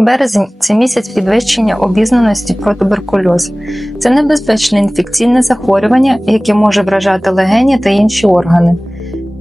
Березень це місяць підвищення обізнаності про туберкульоз. Це небезпечне інфекційне захворювання, яке може вражати легені та інші органи.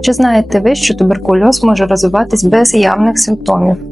Чи знаєте ви, що туберкульоз може розвиватись без явних симптомів?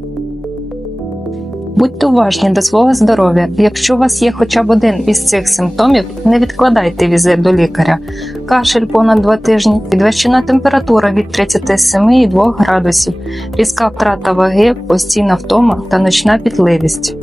Будьте уважні до свого здоров'я. Якщо у вас є хоча б один із цих симптомів, не відкладайте візит до лікаря. Кашель понад 2 тижні, підвищена температура від 37,2 градусів, різка втрата ваги, постійна втома та ночна пітливість.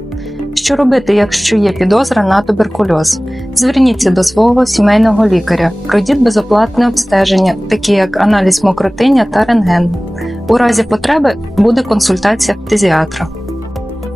Що робити, якщо є підозра на туберкульоз? Зверніться до свого сімейного лікаря, пройдіть безоплатне обстеження, такі як аналіз мокротиння та рентген. У разі потреби буде консультація фтизіатра.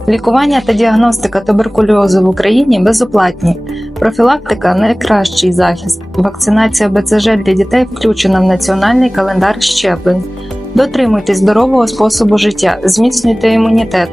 Лікування та діагностика туберкульозу в Україні безоплатні. Профілактика найкращий захист. Вакцинація БЦЖ для дітей включена в національний календар щеплень. Дотримуйтесь здорового способу життя, зміцнюйте імунітет,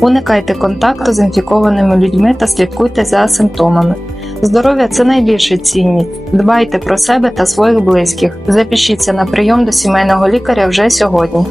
уникайте контакту з інфікованими людьми та слідкуйте за симптомами. Здоров'я це найбільша цінність. Дбайте про себе та своїх близьких. Запишіться на прийом до сімейного лікаря вже сьогодні.